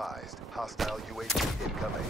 advised, hostile UAV incoming.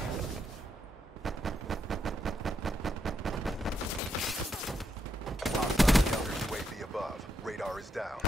Hostile counter UAV above. Radar is down.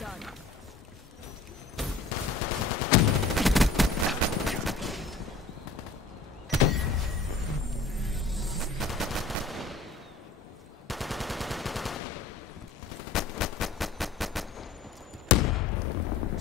Done.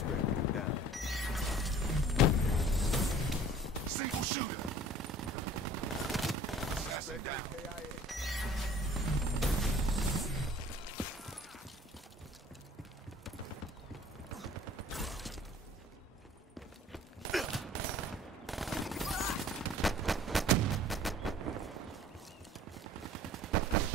expect.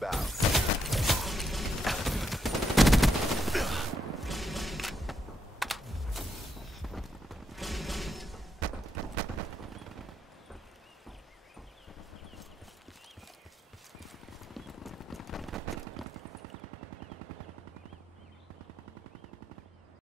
inbound.